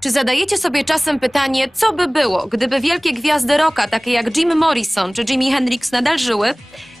Czy zadajecie sobie czasem pytanie, co by było, gdyby wielkie gwiazdy rocka, takie jak Jim Morrison czy Jimi Hendrix nadal żyły?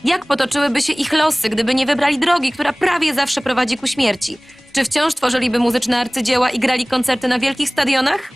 Jak potoczyłyby się ich losy, gdyby nie wybrali drogi, która prawie zawsze prowadzi ku śmierci? Czy wciąż tworzyliby muzyczne arcydzieła i grali koncerty na wielkich stadionach?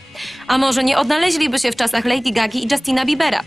A może nie odnaleźliby się w czasach Lady Gagi i Justina Biebera?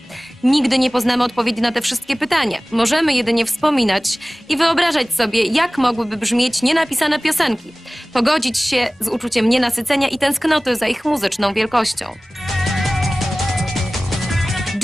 Nigdy nie poznamy odpowiedzi na te wszystkie pytania. Możemy jedynie wspominać i wyobrażać sobie, jak mogłyby brzmieć nienapisane piosenki. Pogodzić się z uczuciem nienasycenia i tęsknoty za ich muzyczną wielkością.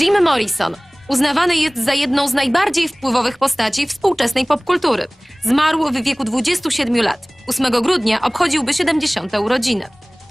Jim Morrison uznawany jest za jedną z najbardziej wpływowych postaci współczesnej popkultury. Zmarł w wieku 27 lat. 8 grudnia obchodziłby 70. urodziny.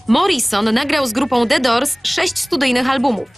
Morrison nagrał z grupą The Doors sześć studyjnych albumów.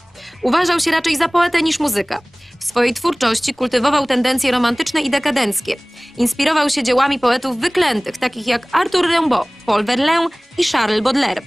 Uważał się raczej za poetę niż muzyka. W swojej twórczości kultywował tendencje romantyczne i dekadenckie. Inspirował się dziełami poetów wyklętych, takich jak Arthur Rimbaud, Paul Verlaine i Charles Baudelaire.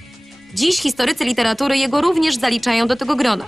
Dziś historycy literatury jego również zaliczają do tego grona.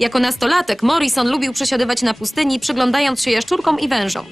Jako nastolatek Morrison lubił przesiadywać na pustyni, przyglądając się jaszczurkom i wężom.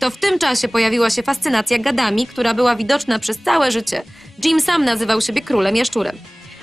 To w tym czasie pojawiła się fascynacja gadami, która była widoczna przez całe życie. Jim sam nazywał siebie królem jaszczurem.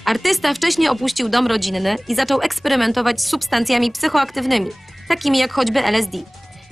Artysta wcześniej opuścił dom rodzinny i zaczął eksperymentować z substancjami psychoaktywnymi, takimi jak choćby LSD.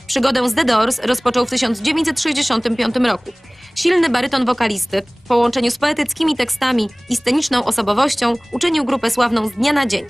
Przygodę z The Doors rozpoczął w 1965 roku. Silny baryton wokalisty, w połączeniu z poetyckimi tekstami i sceniczną osobowością, uczynił grupę sławną z dnia na dzień.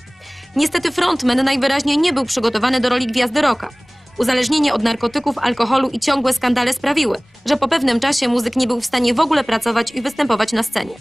Niestety frontman najwyraźniej nie był przygotowany do roli gwiazdy rocka. Uzależnienie od narkotyków, alkoholu i ciągłe skandale sprawiły, że po pewnym czasie muzyk nie był w stanie w ogóle pracować i występować na scenie.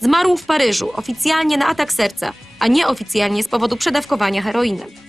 Zmarł w Paryżu, oficjalnie na atak serca, a nieoficjalnie z powodu przedawkowania heroinem.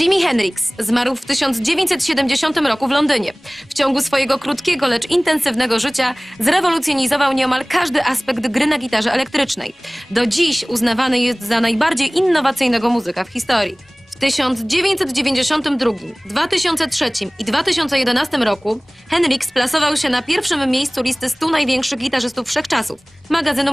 Jimi Hendrix zmarł w 1970 roku w Londynie. W ciągu swojego krótkiego, lecz intensywnego życia zrewolucjonizował nieomal każdy aspekt gry na gitarze elektrycznej. Do dziś uznawany jest za najbardziej innowacyjnego muzyka w historii. W 1992, 2003 i 2011 roku Hendrix plasował się na pierwszym miejscu listy 100 największych gitarzystów wszechczasów magazynu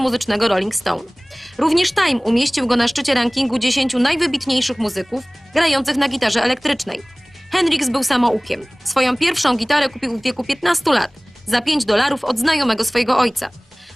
muzycznego Rolling Stone. Również Time umieścił go na szczycie rankingu 10 najwybitniejszych muzyków grających na gitarze elektrycznej. Hendrix był samoukiem. Swoją pierwszą gitarę kupił w wieku 15 lat za 5 dolarów od znajomego swojego ojca.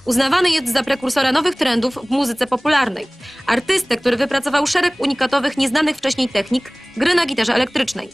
Uznawany jest za prekursora nowych trendów w muzyce popularnej. Artystę, który wypracował szereg unikatowych, nieznanych wcześniej technik gry na gitarze elektrycznej.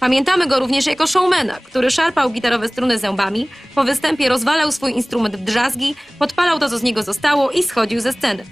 Pamiętamy go również jako showmana, który szarpał gitarowe struny zębami, po występie rozwalał swój instrument w drzazgi, podpalał to, co z niego zostało i schodził ze sceny.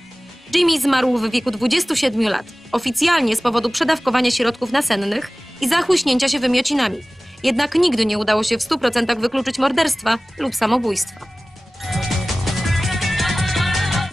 Jimmy zmarł w wieku 27 lat, oficjalnie z powodu przedawkowania środków nasennych i zachłyśnięcia się wymiocinami. Jednak nigdy nie udało się w 100% wykluczyć morderstwa lub samobójstwa.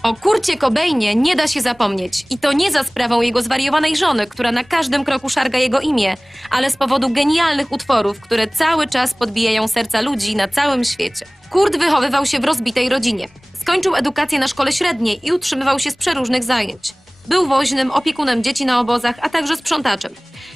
O Kurcie Cobainie nie da się zapomnieć. I to nie za sprawą jego zwariowanej żony, która na każdym kroku szarga jego imię, ale z powodu genialnych utworów, które cały czas podbijają serca ludzi na całym świecie. Kurt wychowywał się w rozbitej rodzinie. Skończył edukację na szkole średniej i utrzymywał się z przeróżnych zajęć. Był woźnym, opiekunem dzieci na obozach, a także sprzątaczem.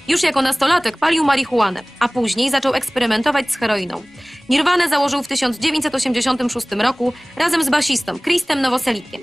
Już jako nastolatek palił marihuanę, a później zaczął eksperymentować z heroiną. Nirwanę założył w 1986 roku razem z basistą Christem Nowoselikiem.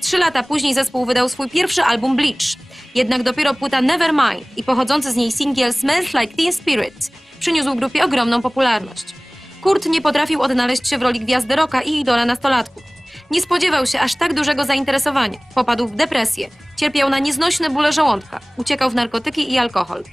Trzy lata później zespół wydał swój pierwszy album Bleach. Jednak dopiero płyta Nevermind i pochodzący z niej singiel Smells Like Teen Spirit przyniósł grupie ogromną popularność. Kurt nie potrafił odnaleźć się w roli gwiazdy rocka i idola nastolatków. Nie spodziewał się aż tak dużego zainteresowania. Popadł w depresję, cierpiał na nieznośne bóle żołądka, uciekał w narkotyki i alkohol.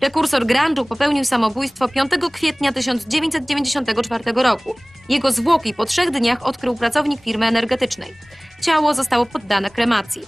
Prekursor grunge'u popełnił samobójstwo 5 kwietnia 1994 roku. Jego zwłoki po trzech dniach odkrył pracownik firmy energetycznej. Ciało zostało poddane kremacji.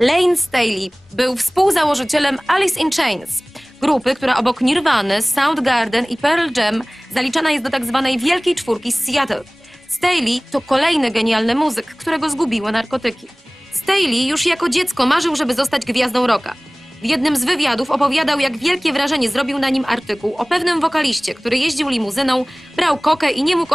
Lane Staley był współzałożycielem Alice in Chains, grupy, która obok Nirwany, Soundgarden i Pearl Jam zaliczana jest do tak zwanej Wielkiej Czwórki z Seattle. Staley to kolejny genialny muzyk, którego zgubiły narkotyki. Staley już jako dziecko marzył, żeby zostać gwiazdą rocka. W jednym z wywiadów opowiadał, jak wielkie wrażenie zrobił na nim artykuł o pewnym wokaliście, który jeździł limuzyną, brał kokę i nie mógł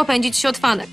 opędzić się od fanek.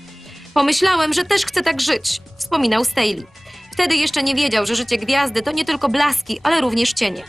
Pomyślałem, że też chcę tak żyć, wspominał Staley. Wtedy jeszcze nie wiedział, że życie gwiazdy to nie tylko blaski, ale również cienie.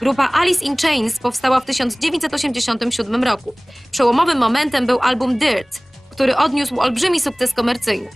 Grupa Alice in Chains powstała w 1987 roku. Przełomowym momentem był album Dirt, który odniósł olbrzymi sukces komercyjny.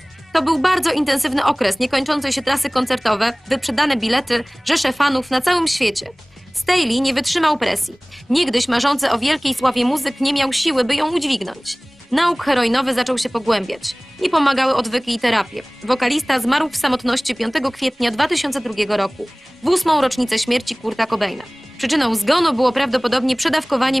To był bardzo intensywny okres niekończącej się trasy koncertowe, wyprzedane bilety, rzesze fanów na całym świecie. Staley nie wytrzymał presji. Niegdyś marzący o wielkiej sławie muzyk nie miał siły, by ją udźwignąć. Nauk heroinowy zaczął się pogłębiać. Nie pomagały odwyki i terapie. Wokalista zmarł w samotności 5 kwietnia 2002 roku, w ósmą rocznicę śmierci Kurta Cobaina. Przyczyną zgonu było prawdopodobnie przedawkowanie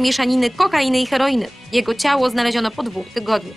mieszaniny kokainy i heroiny. Jego ciało znaleziono po dwóch tygodniach.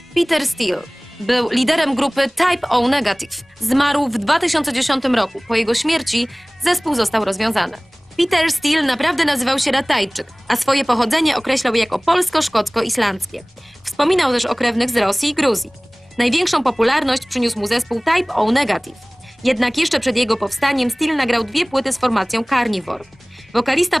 Peter Steele był liderem grupy Type O Negative. Zmarł w 2010 roku. Po jego śmierci zespół został rozwiązany. Peter Steele naprawdę nazywał się Ratajczyk, a swoje pochodzenie określał jako polsko-szkocko-islandzkie. Wspominał też o krewnych z Rosji i Gruzji. Największą popularność przyniósł mu zespół Type O Negative. Jednak jeszcze przed jego powstaniem Steele nagrał dwie płyty z formacją Carnivore. Wokalista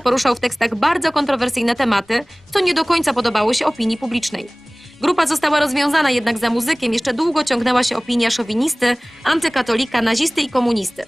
poruszał w tekstach bardzo kontrowersyjne tematy, co nie do końca podobało się opinii publicznej. Grupa została rozwiązana, jednak za muzykiem jeszcze długo ciągnęła się opinia szowinisty, antykatolika, nazisty i komunisty.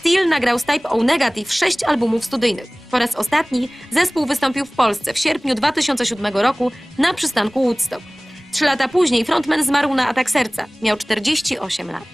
Steele nagrał z Type O Negative sześć albumów studyjnych. Po raz ostatni zespół wystąpił w Polsce w sierpniu 2007 roku na przystanku Woodstock. Trzy lata później frontman zmarł na atak serca. Miał 48 lat.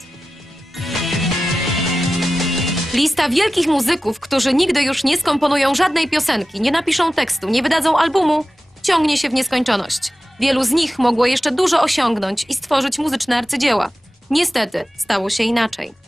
Lista wielkich muzyków, którzy nigdy już nie skomponują żadnej piosenki, nie napiszą tekstu, nie wydadzą albumu, ciągnie się w nieskończoność. Wielu z nich mogło jeszcze dużo osiągnąć i stworzyć muzyczne arcydzieła. Niestety, stało się inaczej.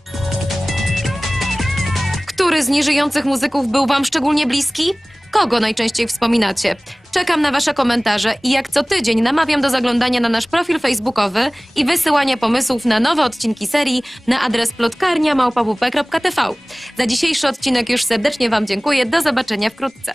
Który z nieżyjących muzyków był Wam szczególnie bliski? Kogo najczęściej wspominacie? Czekam na Wasze komentarze i jak co tydzień namawiam do zaglądania na nasz profil facebookowy i wysyłania pomysłów na nowe odcinki serii na adres plotkarnia.małpawp.tv. Za dzisiejszy odcinek już serdecznie Wam dziękuję. Do zobaczenia wkrótce.